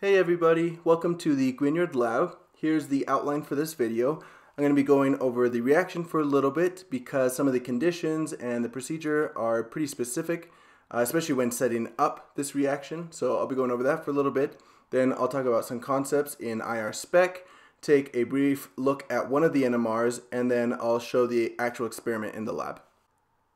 Hey everybody, welcome to the Grignard Lab. Here's the outline for this video. I'm going to be going over the reaction for a little bit because some of the conditions and the procedure are pretty specific, uh, especially when setting up this reaction. So I'll be going over that for a little bit. Then I'll talk about some concepts in IR spec, take a brief look at one of the NMRs, and then I'll show the actual experiment in the lab.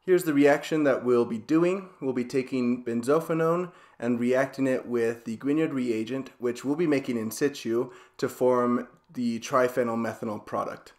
Here's the reaction that we'll be doing. We'll be taking benzophenone and reacting it with the Grignard reagent, which we'll be making in situ to form the triphenylmethanol product.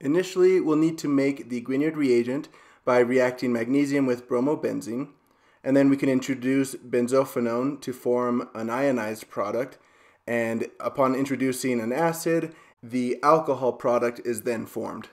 Initially, we'll need to make the Grignard reagent by reacting magnesium with bromobenzene, and then we can introduce benzophenone to form an ionized product, and upon introducing an acid, the alcohol product is then formed.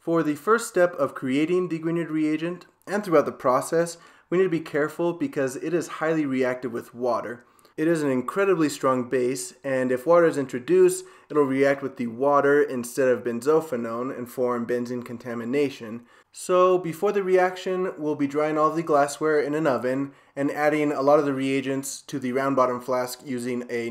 For the first step of creating the Grignard reagent, and throughout the process, we need to be careful because it is highly reactive with water. It is an incredibly strong base, and if water is introduced, it'll react with the water instead of benzophenone and form benzene contamination. So before the reaction, we'll be drying all the glassware in an oven and adding a lot of the reagents to the round bottom flask using a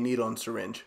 needle and syringe.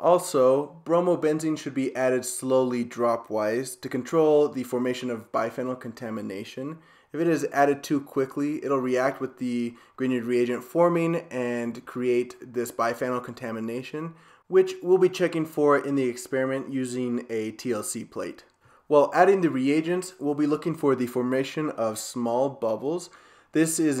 Also, bromobenzene should be added slowly dropwise to control the formation of biphenyl contamination. If it is added too quickly, it'll react with the Grignard reagent forming and create this biphenyl contamination, which we'll be checking for in the experiment using a TLC plate. While adding the reagents, we'll be looking for the formation of small bubbles. This is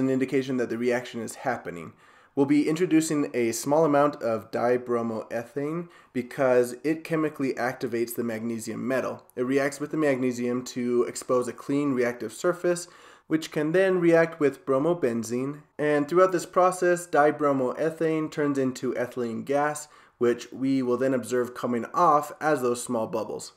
an indication that the reaction is happening. We'll be introducing a small amount of dibromoethane because it chemically activates the magnesium metal. It reacts with the magnesium to expose a clean reactive surface which can then react with bromobenzene and throughout this process dibromoethane turns into ethylene gas which we will then observe coming off as those small bubbles.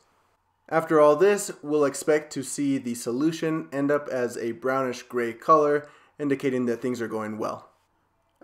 After all this, we'll expect to see the solution end up as a brownish gray color indicating that things are going well.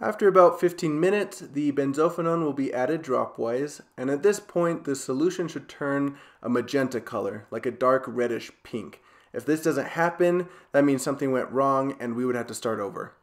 After about 15 minutes, the benzophenone will be added dropwise, and at this point the solution should turn a magenta color, like a dark reddish pink. If this doesn't happen, that means something went wrong and we would have to start over.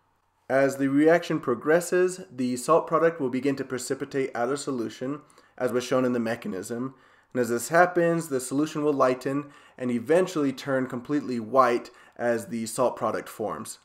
As the reaction progresses, the salt product will begin to precipitate out of solution, as was shown in the mechanism, and as this happens, the solution will lighten and eventually turn completely white as the salt product forms.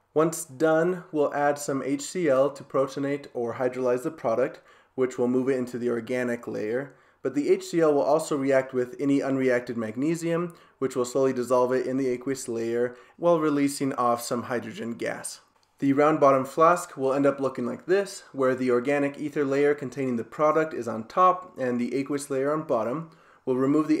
Once done, we'll add some HCl to protonate or hydrolyze the product, which will move it into the organic layer. But the HCl will also react with any unreacted magnesium, which will slowly dissolve it in the aqueous layer while releasing off some hydrogen gas. The round bottom flask will end up looking like this, where the organic ether layer containing the product is on top and the aqueous layer on bottom. We'll remove the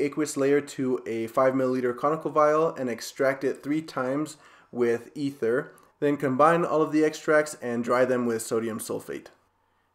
aqueous layer to a 5 milliliter conical vial and extract it three times with ether then combine all of the extracts and dry them with sodium sulfate.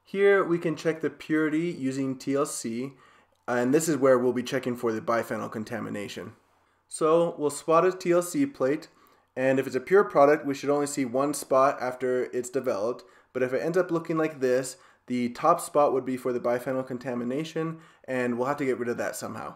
Here we can check the purity using TLC, and this is where we'll be checking for the biphenyl contamination. So we'll spot a TLC plate, and if it's a pure product, we should only see one spot after it's developed, but if it ends up looking like this, the top spot would be for the biphenyl contamination, and we'll have to get rid of that somehow.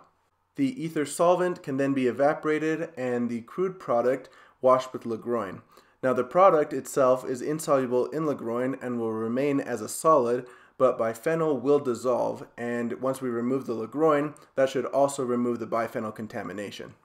The ether solvent can then be evaporated, and the crude product washed with Ligroin. Now the product itself is insoluble in Ligroin and will remain as a solid, but biphenyl will dissolve, and once we remove the Ligroin, that should also remove the biphenyl contamination.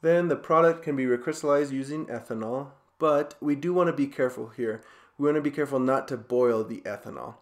Then the product can be recrystallized using ethanol, but we do want to be careful here. We want to be careful not to boil the ethanol.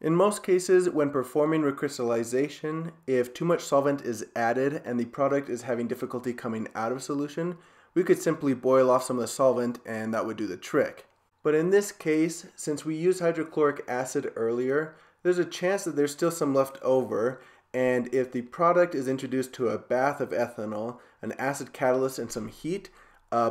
In most cases, when performing recrystallization, if too much solvent is added and the product is having difficulty coming out of solution, we could simply boil off some of the solvent and that would do the trick. But in this case, since we used hydrochloric acid earlier, there's a chance that there's still some left over and if the product is introduced to a bath of ethanol, an acid catalyst and some heat, a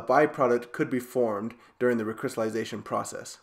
byproduct could be formed during the recrystallization process.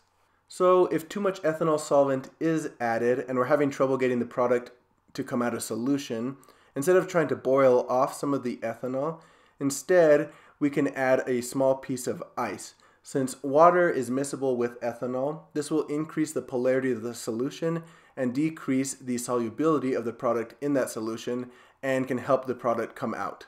So if too much ethanol solvent is added and we're having trouble getting the product to come out of solution, instead of trying to boil off some of the ethanol, instead we can add a small piece of ice. Since water is miscible with ethanol, this will increase the polarity of the solution and decrease the solubility of the product in that solution and can help the product come out.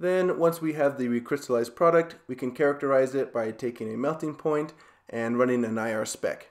Then once we have the recrystallized product, we can characterize it by taking a melting point and running an IR spec.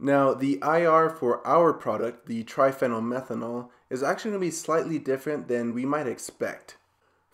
Now, the IR for our product, the triphenylmethanol, is actually going to be slightly different than we might expect.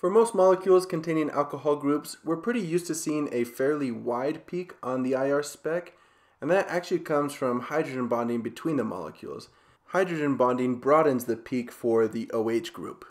For most molecules containing alcohol groups, we're pretty used to seeing a fairly wide peak on the IR spec, and that actually comes from hydrogen bonding between the molecules. Hydrogen bonding broadens the peak for the OH group.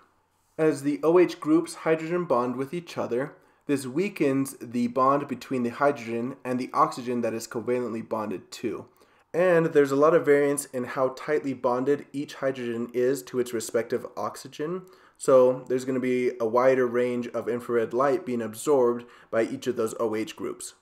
As the OH groups hydrogen bond with each other, this weakens the bond between the hydrogen and the oxygen that is covalently bonded to. And there's a lot of variance in how tightly bonded each hydrogen is to its respective oxygen. So there's going to be a wider range of infrared light being absorbed by each of those OH groups.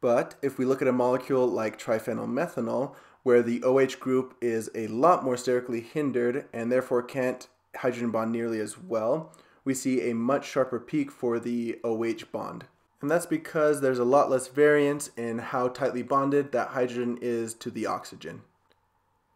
But if we look at a molecule like triphenylmethanol, where the OH group is a lot more sterically hindered and therefore can't hydrogen bond nearly as well, we see a much sharper peak for the OH bond and that's because there's a lot less variance in how tightly bonded that hydrogen is to the oxygen.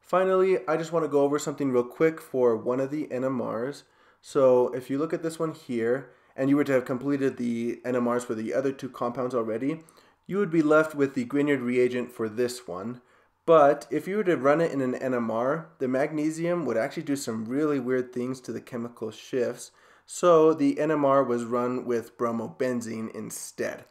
Finally, I just want to go over something real quick for one of the NMRs. So if you look at this one here, and you were to have completed the NMRs for the other two compounds already, you would be left with the Grignard reagent for this one. But if you were to run it in an NMR, the magnesium would actually do some really weird things to the chemical shifts, so the NMR was run with bromobenzene instead.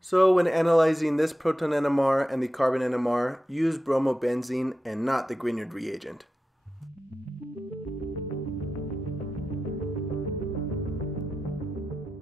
So when analyzing this proton NMR and the carbon NMR, use bromobenzene and not the Grignard reagent.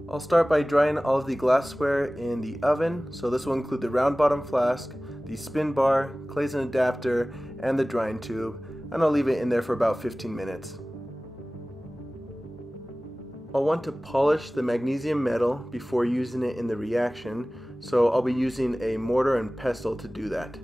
I'll start by drying all of the glassware in the oven. So this will include the round bottom flask, the spin bar, Claisen adapter, and the drying tube. And I'll leave it in there for about 15 minutes. I'll want to polish the magnesium metal before using it in the reaction, so I'll be using a mortar and pestle to do that.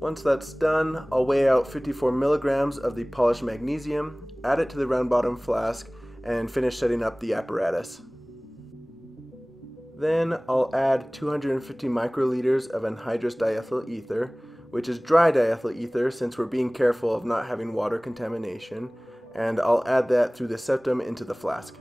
Once that's done, I'll weigh out 54 milligrams of the polished magnesium, add it to the round bottom flask, and finish setting up the apparatus. Then I'll add 250 microliters of anhydrous diethyl ether, which is dry diethyl ether since we're being careful of not having water contamination, and I'll add that through the septum into the flask.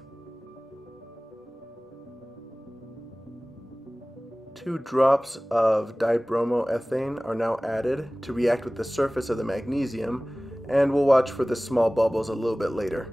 Two drops of dibromoethane are now added to react with the surface of the magnesium, and we'll watch for the small bubbles a little bit later.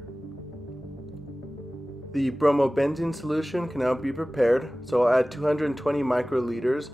The bromobenzene solution can now be prepared, so I'll add 220 microliters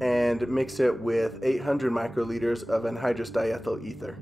and mix it with 800 microliters of anhydrous diethyl ether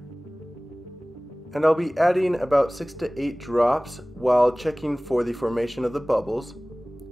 and I'll be adding about 6 to 8 drops while checking for the formation of the bubbles.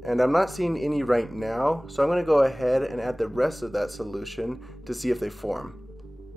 And I'm not seeing any right now, so I'm going to go ahead and add the rest of that solution to see if they form.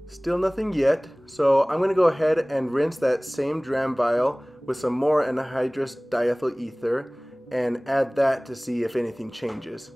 Still nothing yet, so I'm going to go ahead and rinse that same dram vial with some more anhydrous diethyl ether and add that to see if anything changes.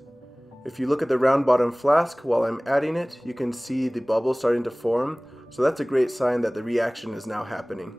If you look at the round bottom flask while I'm adding it, you can see the bubbles starting to form, so that's a great sign that the reaction is now happening.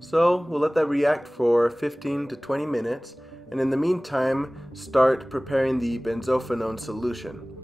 So we'll let that react for 15 to 20 minutes and in the meantime start preparing the benzophenone solution.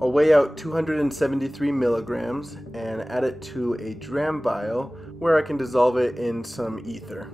I'll weigh out 273 milligrams and add it to a dram vial where I can dissolve it in some ether.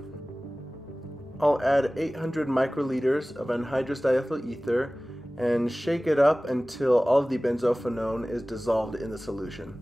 I'll add 800 microliters of anhydrous diethyl ether and shake it up until all of the benzophenone is dissolved in the solution.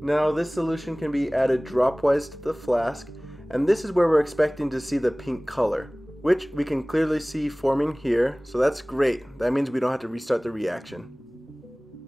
Now this solution can be added dropwise to the flask and this is where we're expecting to see the pink color, which we can clearly see forming here, so that's great. That means we don't have to restart the reaction.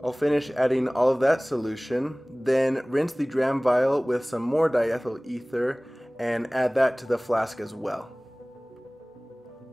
I'll finish adding all of that solution, then rinse the dram vial with some more diethyl ether and add that to the flask as well.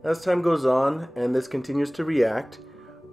As time goes on and this continues to react,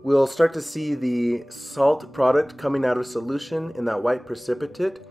we'll start to see the salt product coming out of solution in that white precipitate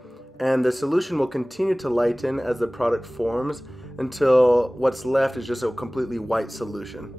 and the solution will continue to lighten as the product forms until what's left is just a completely white solution.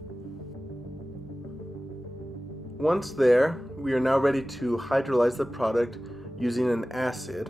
Once there, we are now ready to hydrolyze the product using an acid.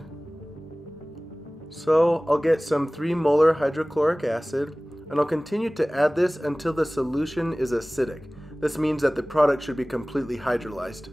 So I'll get some 3 molar hydrochloric acid and I'll continue to add this until the solution is acidic. This means that the product should be completely hydrolyzed.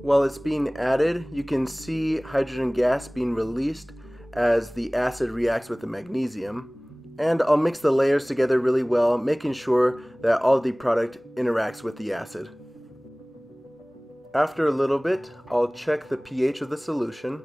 While it's being added, you can see hydrogen gas being released as the acid reacts with the magnesium. And I'll mix the layers together really well, making sure that all the product interacts with the acid. After a little bit, I'll check the pH of the solution,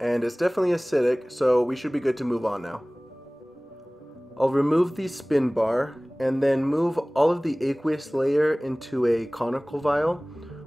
and it's definitely acidic, so we should be good to move on now. I'll remove the spin bar and then move all of the aqueous layer into a conical vial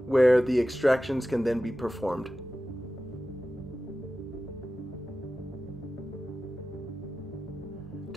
where the extractions can then be performed.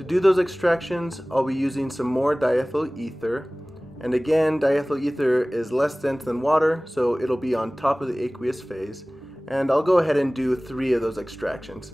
To do those extractions, I'll be using some more diethyl ether. And again, diethyl ether is less dense than water, so it'll be on top of the aqueous phase. And I'll go ahead and do three of those extractions.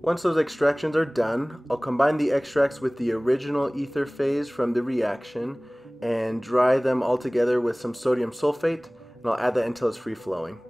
Once those extractions are done, I'll combine the extracts with the original ether phase from the reaction and dry them all together with some sodium sulfate and I'll add that until it's free flowing.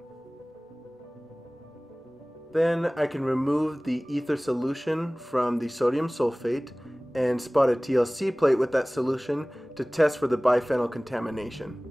Then I can remove the ether solution from the sodium sulfate and spot a TLC plate with that solution to test for the biphenyl contamination.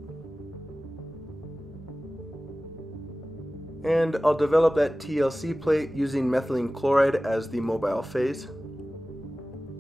And I'll develop that TLC plate using methylene chloride as the mobile phase.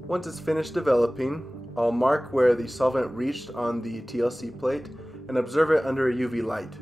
Once it's finished developing, I'll mark where the solvent reached on the TLC plate and observe it under a UV light.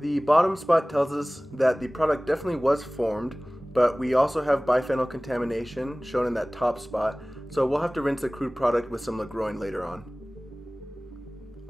The bottom spot tells us that the product definitely was formed, but we also have biphenyl contamination shown in that top spot, so we'll have to rinse the crude product with some Ligroin later on.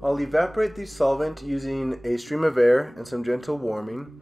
I'll evaporate the solvent using a stream of air and some gentle warming,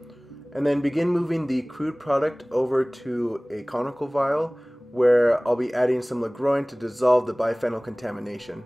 and then begin moving the crude product over to a conical vial where I'll be adding some Ligroin to dissolve the biphenyl contamination.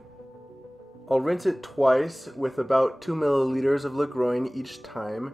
I'll rinse it twice with about 2 milliliters of Ligroin each time,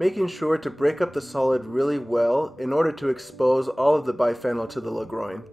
making sure to break up the solid really well in order to expose all of the biphenyl to the Ligroin.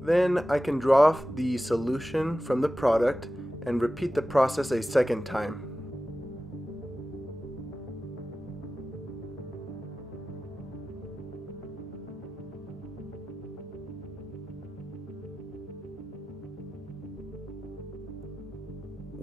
Then I can draw off the solution from the product and repeat the process a second time.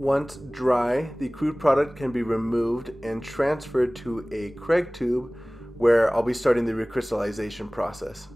Once dry, the crude product can be removed and transferred to a Craig tube where I'll be starting the recrystallization process.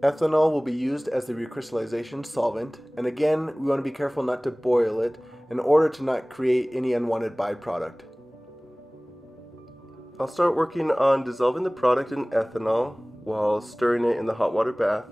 Ethanol will be used as the recrystallization solvent, and again, we want to be careful not to boil it in order to not create any unwanted byproduct. I'll start working on dissolving the product in ethanol while stirring it in the hot water bath.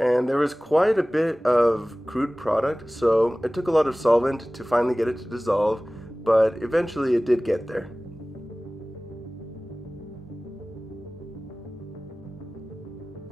And there was quite a bit of crude product, so it took a lot of solvent to finally get it to dissolve, but eventually it did get there.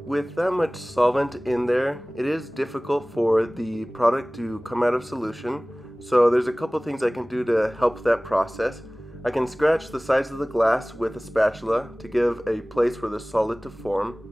With that much solvent in there, it is difficult for the product to come out of solution, so there's a couple things I can do to help that process. I can scratch the sides of the glass with a spatula to give a place for the solid to form,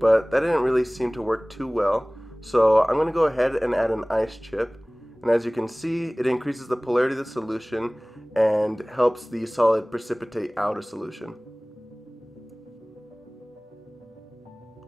but that didn't really seem to work too well. So I'm going to go ahead and add an ice chip. And as you can see, it increases the polarity of the solution and helps the solid precipitate out of solution.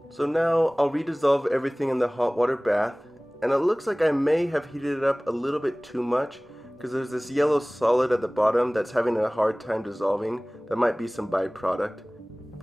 So now I'll redissolve everything in the hot water bath and it looks like I may have heated it up a little bit too much because there's this yellow solid at the bottom that's having a hard time dissolving. That might be some byproduct.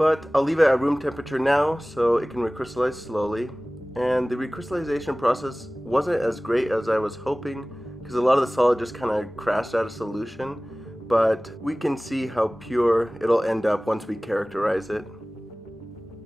But I'll leave it at room temperature now so it can recrystallize slowly. And the recrystallization process wasn't as great as I was hoping because a lot of the solid just kind of crashed out of solution. But we can see how pure it'll end up once we characterize it.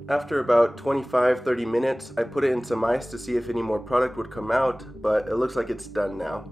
After about 25-30 minutes, I put it in some ice to see if any more product would come out, but it looks like it's done now.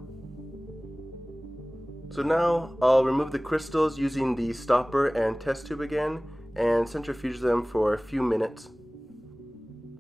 So now I'll remove the crystals using the stopper and test tube again and centrifuge them for a few minutes.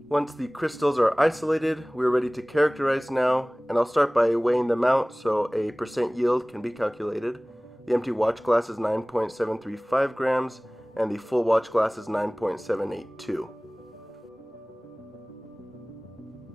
Once the crystals are isolated, we're ready to characterize now, and I'll start by weighing them out so a percent yield can be calculated. The empty watch glass is 9.735 grams, and the full watch glass is 9.782.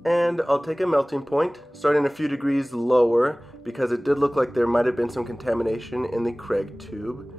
And I'll take a melting point, starting a few degrees lower because it did look like there might have been some contamination in the Craig tube.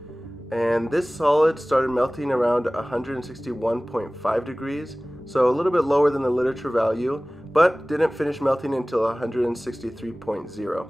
And this solid started melting around 161.5 degrees, so a little bit lower than the literature value, but didn't finish melting until 163.0.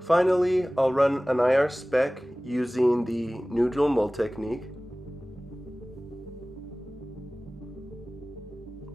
Finally, I'll run an IR spec using the Nujol mull technique.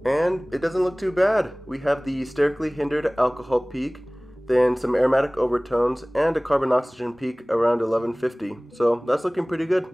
And it doesn't look too bad. We have the sterically hindered alcohol peak, then some aromatic overtones, and a carbon oxygen peak around 1150. So that's looking pretty good.